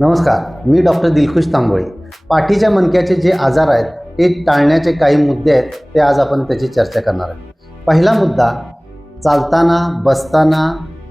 नमस्कार मी डॉक्टर दिलखुश तांबोळे. पाठीच्या मणक्याचे जे आजार आहेत ते टाळण्याचे काही मुद्दे आहेत ते आज आपण त्याची चर्चा करणार आहोत. पहिला मुद्दा चालताना बसताना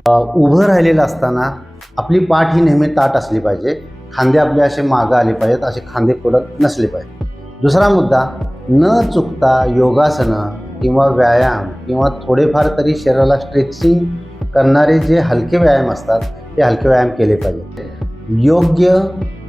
उभं राहिलेलं असताना आपली पाठ ही नेहमी ताट असली पाहिजे. खांदे आपले असे मागं आले पाहिजेत असे खांदे फुलत नसले पाहिजे दुसरा मुद्दा न चुकता योगासनं किंवा व्यायाम किंवा थोडेफार तरी शरीराला स्ट्रेचिंग करणारे जे हलके व्यायाम असतात ते हलके व्यायाम केले पाहिजे योग्य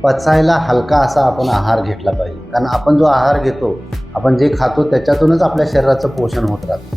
पचायला हलका असा आपण आहार घेतला पाहिजे. कारण आपण जो आहार घेतो आपण जे खातो त्याच्यातूनच आपल्या शरीराचं पोषण होत राहतं.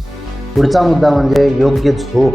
पुढचा मुद्दा म्हणजे योग्य झोप.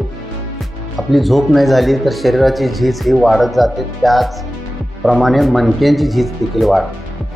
आपली झोप नाही झाली तर शरीराची झीज ही वाढत जाते. त्याचप्रमाणे मणक्यांची झीज देखील वाढते.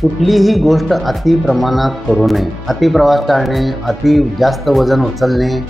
कुठलीही गोष्ट अति प्रमाणात करू नये. अति प्रवास टाळणे अति जास्त वजन उचलणे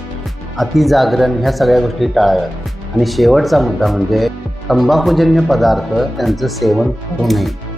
अति जागरण ह्या सगळ्या गोष्टी टाळाव्यात. आणि शेवटचा मुद्दा म्हणजे तंबाखूजन्य पदार्थ त्यांचं सेवन करू नये.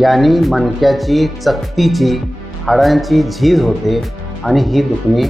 याने मणक्याची चकतीची हाडांची झीज होते आणि ही दुखणी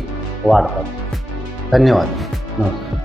वाढतात. धन्यवाद. नमस्कार.